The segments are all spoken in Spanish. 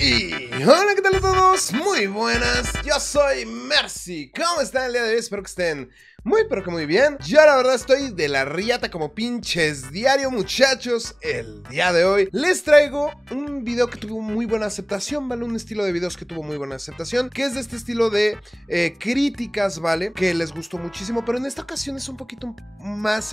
Y hola, ¿qué tal a todos? Muy buenas, yo soy Mercy. ¿Cómo están el día de hoy? Espero que estén muy pero que muy bien. Yo la verdad estoy de la riata como pinches diario muchachos. El día de hoy les traigo un video que tuvo muy buena aceptación, ¿vale? Un estilo de videos que tuvo muy buena aceptación, que es de este estilo de eh, críticas, ¿vale? Que les gustó muchísimo, pero en esta ocasión es un poquito más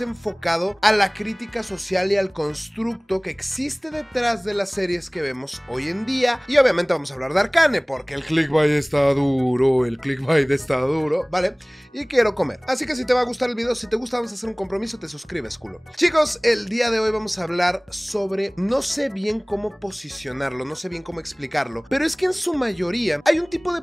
enfocado a la crítica social y al constructo que existe detrás de las series que vemos hoy en día. Y obviamente vamos a hablar de Arcane, porque el clickbait está duro, el clickbait está duro, ¿vale? Y quiero comer. Así que si te va a gustar el video, si te gusta, vamos a hacer un compromiso, te suscribes, culo. Chicos, el día de hoy vamos a hablar sobre, no sé bien cómo posicionarlo, no sé bien cómo explicarlo, pero es que en su mayoría hay un tipo de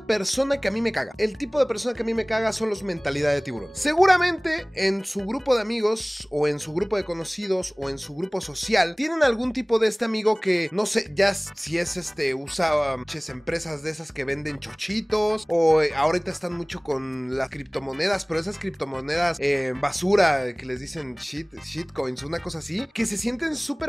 persona que a mí me caga. El tipo de persona que a mí me caga son los mentalidad de tiburón. Seguramente en su grupo de amigos o en su grupo de conocidos o en su grupo social tienen algún tipo de este amigo que no sé ya si es este usa um, empresas de esas que venden chochitos o eh, ahorita están mucho con las criptomonedas, pero esas criptomonedas monedas eh, basura que les dicen shit, shitcoins, una cosa así, que se sienten súper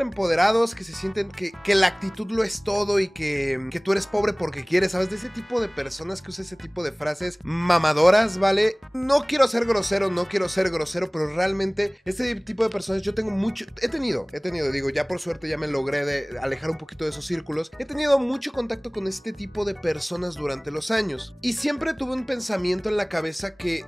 empoderados, que se sienten que, que, la actitud lo es todo y que, que tú eres pobre porque quieres, ¿sabes? De ese tipo de personas que usa ese tipo de frases mamadoras, ¿vale? No quiero ser grosero, no quiero ser grosero, pero realmente este tipo de personas yo tengo mucho, he tenido, he tenido, digo, ya por suerte ya me logré alejar un poquito de esos círculos, he tenido mucho contacto con este tipo de personas durante los años y siempre tuve un pensamiento en la cabeza que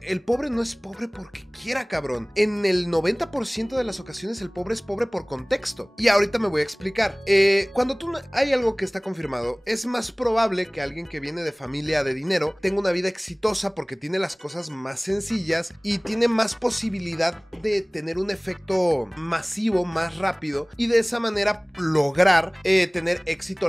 el pobre no es pobre porque quiera, cabrón. En el 90% de las ocasiones el pobre es pobre por contexto. Y ahorita me voy a explicar. Eh, cuando tú hay algo que está confirmado, es más probable que alguien que viene de familia de dinero tenga una vida exitosa porque tiene las cosas más sencillas y tiene más posibilidad de tener un efecto masivo más rápido y de esa manera lograr eh, tener éxito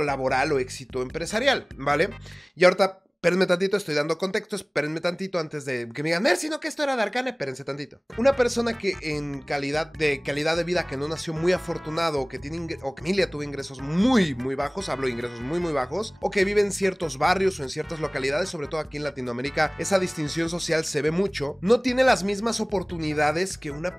laboral o éxito empresarial, ¿vale? Y ahorita Espérenme tantito, estoy dando contexto, espérenme tantito antes de que me digan, Mercy, no que esto era de Arcane, espérense tantito. Una persona que en calidad de calidad de vida que no nació muy afortunado o que tiene o que familia tuvo ingresos muy muy bajos, hablo de ingresos muy muy bajos, o que vive en ciertos barrios o en ciertas localidades, sobre todo aquí en Latinoamérica, esa distinción social se ve mucho, no tiene las mismas oportunidades que una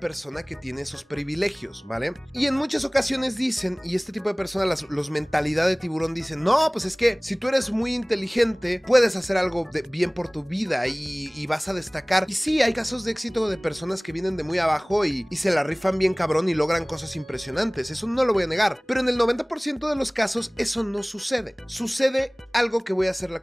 persona que tiene esos privilegios, ¿vale? Y en muchas ocasiones dicen, y este tipo de personas, los mentalidad de tiburón dicen, no, pues es que si tú eres muy inteligente, puedes hacer algo bien por tu vida y, vas a destacar. Y sí, hay casos de éxito de personas que vienen de muy abajo y se la rifan bien cabrón y logran cosas impresionantes. Eso no lo voy a negar. Pero en el 90% de los casos eso no sucede. Sucede algo que voy a hacer la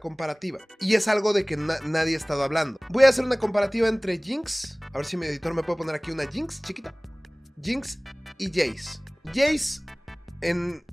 comparativa. Y es algo de que nadie ha estado hablando. Voy a hacer una comparativa entre Jinx. A ver si mi editor me puede poner aquí una Jinx chiquita. Jinx y Jace. Jace en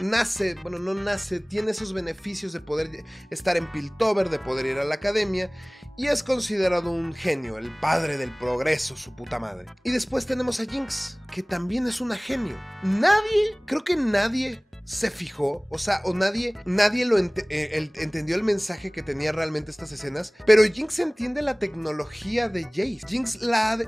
nace, bueno, no nace, tiene esos beneficios de poder estar en Piltover, de poder ir a la academia, y es considerado un genio, el padre del progreso, su puta madre. Y después tenemos a Jinx, que también es una genio. Nadie, creo que nadie se fijó, o sea, o nadie, nadie lo eh, entendió el mensaje que tenía realmente estas escenas, pero Jinx entiende la tecnología de Jace. Jinx la,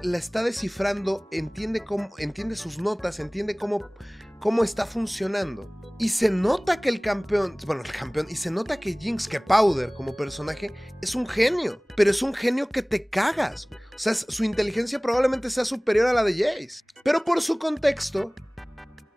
la está descifrando, entiende cómo, entiende sus notas, entiende cómo cómo está funcionando. Y se nota que el campeón, bueno, el campeón, y se nota que Jinx, que Powder como personaje, es un genio, pero es un genio que te cagas. O sea, su inteligencia probablemente sea superior a la de Jace. Pero por su contexto,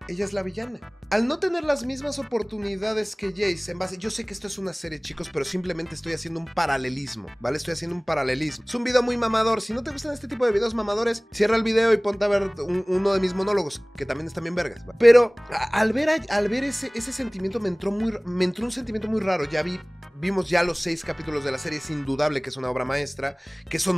ella es la villana. Al no tener las mismas oportunidades que Jace en base, yo sé que esto es una serie chicos, pero simplemente estoy haciendo un paralelismo, ¿vale? Estoy haciendo un paralelismo. Es un video muy mamador, si no te gustan este tipo de videos mamadores, cierra el video y ponte a ver uno de mis monólogos, que también están bien vergas. Pero al ver, al ver ese, ese sentimiento me entró, muy, me entró un sentimiento muy raro, ya vi vimos ya los seis capítulos de la serie, es indudable que es una obra maestra, que son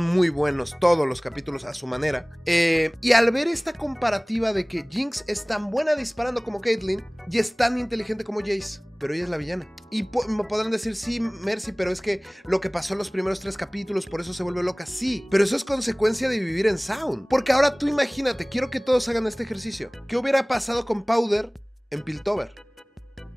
muy buenos todos los capítulos a su manera. Eh, y al ver esta comparativa de que Jinx es tan buena disparando como Caitlyn y es tan inteligente como Jace, pero ella es la villana. Y me podrán decir, sí, Mercy, pero es que lo que pasó en los primeros tres capítulos, por eso se vuelve loca. Sí, pero eso es consecuencia de vivir en Sound. Porque ahora tú imagínate, quiero que todos hagan este ejercicio. ¿Qué hubiera pasado con Powder en Piltover?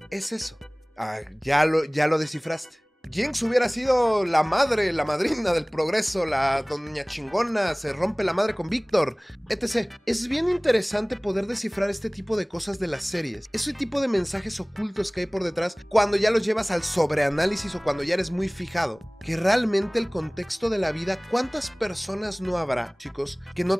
Es eso. Ah, ya, lo, ya lo descifraste. Jinx hubiera sido la madre, la madrina del progreso, la doña chingona, se rompe la madre con Víctor, etc. Es bien interesante poder descifrar este tipo de cosas de las series, ese tipo de mensajes ocultos que hay por detrás cuando ya los llevas al sobreanálisis o cuando ya eres muy fijado, que realmente el contexto de la vida, ¿cuántas personas no habrá, chicos, que no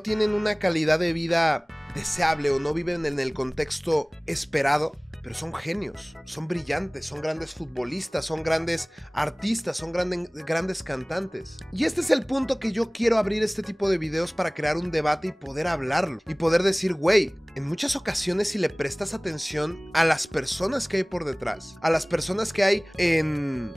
tienen una calidad de vida deseable o no viven en el contexto esperado? Pero son genios, son brillantes, son grandes futbolistas, son grandes artistas, son grandes, cantantes. Y este es el punto que yo quiero abrir este tipo de videos para crear un debate y poder hablarlo. Y poder decir, güey, en muchas ocasiones si le prestas atención a las personas que hay por detrás, a las personas que hay en,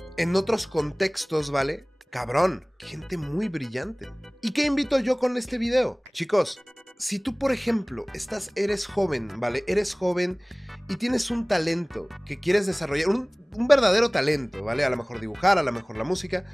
en otros contextos, ¿vale? Cabrón, gente muy brillante. ¿Y qué invito yo con este video? Chicos, si tú, por ejemplo, estás, eres joven, ¿vale? Eres joven y tienes un talento que quieres desarrollar, un, un, verdadero talento, ¿vale? A lo mejor dibujar, a lo mejor la música.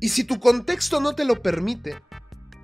Y si tu contexto no te lo permite,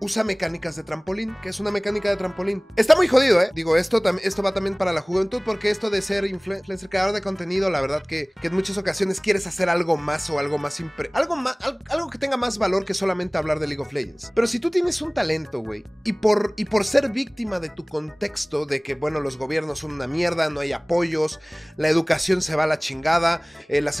usa mecánicas de trampolín, que es una mecánica de trampolín. Está muy jodido, ¿eh? Digo, esto, esto va también para la juventud, porque esto de ser influencer, creador de contenido, la verdad que, en muchas ocasiones quieres hacer algo más o algo más, algo más, algo que tenga más valor que solamente hablar de League of Legends. Pero si tú tienes un talento, güey, y por, y por ser víctima de tu contexto, de que, bueno, los gobiernos son una mierda, no hay apoyos, la educación se va a la chingada, eh, las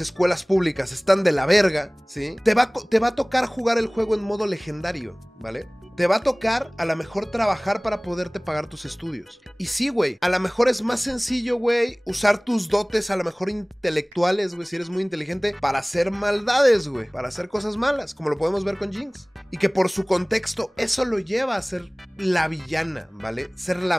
escuelas públicas están de la verga, ¿sí? Te va, te va a tocar jugar el juego en modo legendario, ¿vale? Te va a tocar a lo mejor trabajar para poderte pagar tus estudios. Y sí, güey, a lo mejor es más sencillo, güey, usar tus dotes a lo mejor intelectuales, güey, si eres muy inteligente, para hacer maldades, güey, para hacer cosas malas, como lo podemos ver con Jinx. Y que por su contexto eso lo lleva a ser la villana, ¿vale? Ser la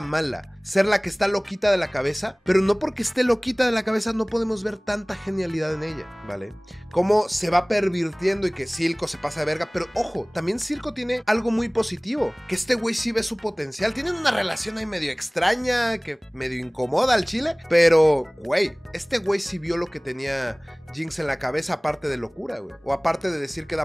mala, ser la que está loquita de la cabeza, pero no porque esté loquita de la cabeza no podemos ver tanta genialidad en ella, ¿vale? Cómo se va pervirtiendo y que Silco se pasa de verga, pero ojo, también Silco tiene algo muy positivo que este güey sí ve su potencial. Tienen una relación ahí medio extraña, que medio incomoda al chile, pero, güey, este güey sí vio lo que tenía Jinx en la cabeza, aparte de locura, güey. O aparte de decir que da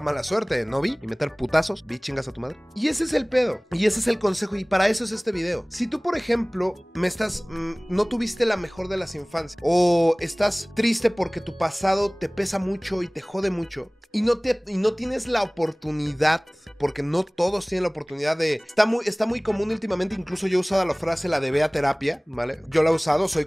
mala suerte, ¿no vi? Y meter putazos, vi chingas a tu madre. Y ese es el pedo. Y ese es el consejo. Y para eso es este video. Si tú, por ejemplo, me estás. Mmm, no tuviste la mejor de las infancias. O estás triste porque tu pasado te pesa mucho y te jode mucho y no, te, y no tienes la oportunidad, porque no todos tienen la oportunidad de... Está muy, está muy común últimamente, incluso yo he usado la frase la de vea terapia, ¿vale? Yo la he usado, soy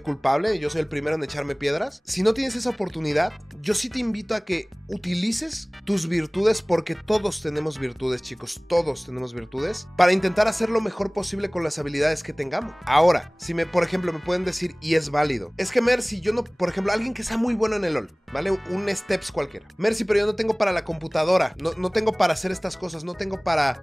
culpable, yo soy el primero en echarme piedras. Si no tienes esa oportunidad, yo sí te invito a que utilices tus virtudes, porque todos tenemos virtudes, chicos, todos tenemos virtudes, para intentar hacer lo mejor posible con las habilidades que tengamos. Ahora, si me, por ejemplo, me pueden decir, y es válido, es que Mercy, yo no, por ejemplo, alguien que sea muy bueno en el LOL, ¿vale? Un steps cualquiera. Mercy, pero yo no tengo para la computadora, no, no tengo para hacer estas cosas, no tengo para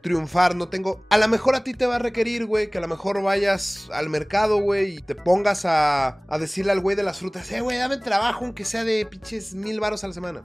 triunfar, no tengo... A lo mejor a ti te va a requerir, güey, que a lo mejor vayas al mercado, güey, y te pongas a, a decirle al güey de las frutas, eh, güey, dame trabajo aunque sea de pinches mil varos a la semana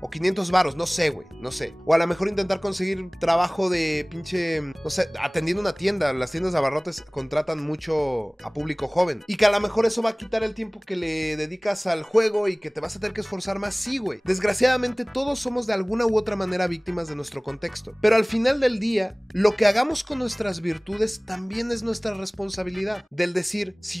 o 500 varos, no sé, güey, no sé. O a lo mejor intentar conseguir trabajo de pinche, no sé, atendiendo una tienda. Las tiendas de abarrotes contratan mucho a público joven. Y que a lo mejor eso va a quitar el tiempo que le dedicas al juego y que te vas a tener que esforzar más, sí, güey. Desgraciadamente todos somos de alguna u otra manera víctimas de nuestro contexto. Pero al final del día, lo que hagamos con nuestras virtudes también es nuestra responsabilidad. Del decir, si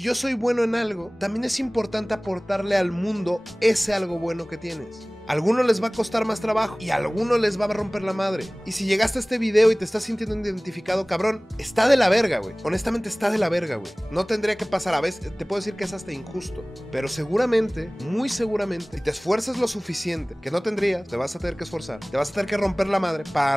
yo soy bueno en algo, también es importante aportarle al mundo ese algo bueno que tienes. A algunos les va a costar más trabajo y a algunos les va a romper la madre. Y si llegaste a este video y te estás sintiendo identificado, cabrón, está de la verga, güey. Honestamente está de la verga, güey. No tendría que pasar. A veces te puedo decir que es hasta injusto. Pero seguramente, muy seguramente, si te esfuerzas lo suficiente, que no tendrías, te vas a tener que esforzar. Te vas a tener que romper la madre para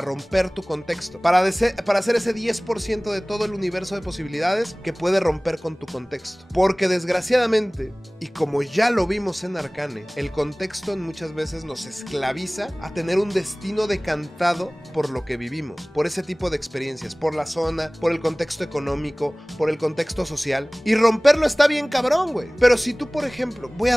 romper tu contexto. Para, para hacer ese 10% de todo el universo de posibilidades que puede romper con tu contexto. Porque desgraciadamente, y como ya lo vimos en Arcane, el contexto en muchas veces nos esclaviza a tener un destino decantado por lo que vivimos, por ese tipo de experiencias, por la zona, por el contexto económico, por el contexto social. Y romperlo está bien cabrón, güey. Pero si tú, por ejemplo, voy a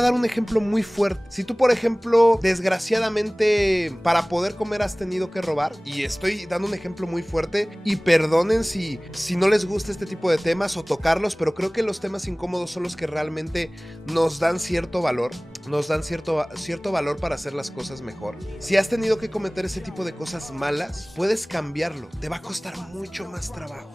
dar un ejemplo muy fuerte. Si tú, por ejemplo, desgraciadamente, para poder comer has tenido que robar, y estoy dando un ejemplo muy fuerte, y perdonen si, si no les gusta este tipo de temas o tocarlos, pero creo que los temas incómodos son los que realmente nos dan cierto valor, nos dan cierto, cierto valor para hacer las cosas mejor. Si has tenido que cometer ese tipo de cosas malas, puedes cambiarlo. Te va a costar mucho más trabajo.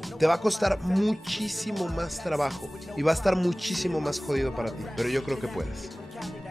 Te va a costar muchísimo más trabajo. Y va a estar muchísimo más jodido para ti. Pero yo creo que puedes.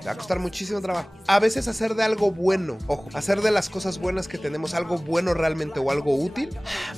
Va a costar muchísimo trabajo. A veces hacer de algo bueno, ojo, hacer de las cosas buenas que tenemos algo bueno realmente o algo útil,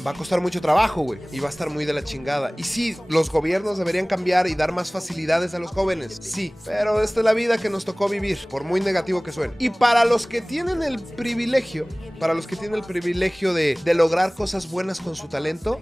va a costar mucho trabajo, güey. Y va a estar muy de la chingada. Y sí, los gobiernos deberían cambiar y dar más facilidades a los jóvenes. Sí, pero esta es la vida que nos tocó vivir, por muy negativo que suene. Y para los que tienen el privilegio, para los que tienen el privilegio de, de lograr cosas buenas con su talento,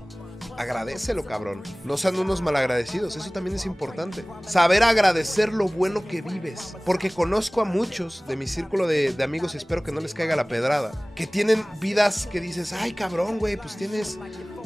agradecelo, cabrón. No sean unos malagradecidos, eso también es importante. Saber agradecer lo bueno que vives. Porque conozco a muchos de mi círculo de, de amigos, y espero que no les caiga la pedrada, que tienen vidas que dices, ay cabrón, güey, pues tienes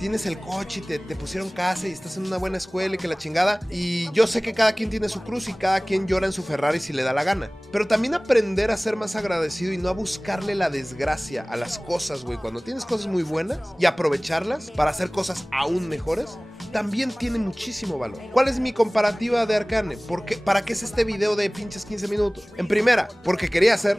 tienes el coche y te, te, pusieron casa y estás en una buena escuela y que la chingada. Y yo sé que cada quien tiene su cruz y cada quien llora en su Ferrari si le da la gana. Pero también aprender a ser más agradecido y no a buscarle la desgracia a las cosas, güey. Cuando tienes cosas muy buenas y aprovecharlas para hacer cosas aún mejores, también tiene muchísimo valor. ¿Cuál es mi comparativa de Arcane? ¿Por qué, ¿Para qué es este video de pinches 15 minutos? En primera, porque quería hacer,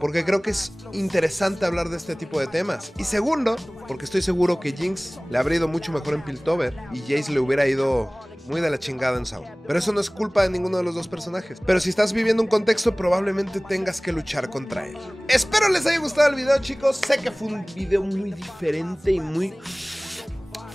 porque creo que es interesante hablar de este tipo de temas. Y segundo, porque estoy seguro que Jinx le habría ido mucho mejor en Piltover y Jace le hubiera ido muy de la chingada en Sao. Pero eso no es culpa de ninguno de los dos personajes. Pero si estás viviendo un contexto, probablemente tengas que luchar contra él. Espero les haya gustado el video, chicos. Sé que fue un video muy diferente y muy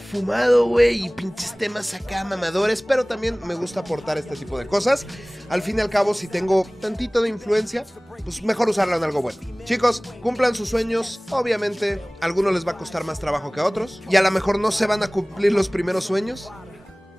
fumado, güey, y pinches temas acá mamadores, pero también me gusta aportar este tipo de cosas. Al fin y al cabo, si tengo tantito de influencia, pues mejor usarla en algo bueno. Chicos, cumplan sus sueños. Obviamente, a algunos les va a costar más trabajo que a otros, y a lo mejor no se van a cumplir los primeros sueños,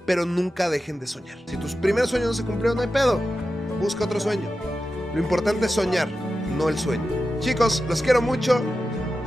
pero nunca dejen de soñar. Si tus primeros sueños no se cumplieron, no hay pedo. Busca otro sueño. Lo importante es soñar, no el sueño. Chicos, los quiero mucho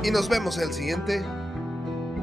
y nos vemos en el siguiente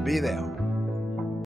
video.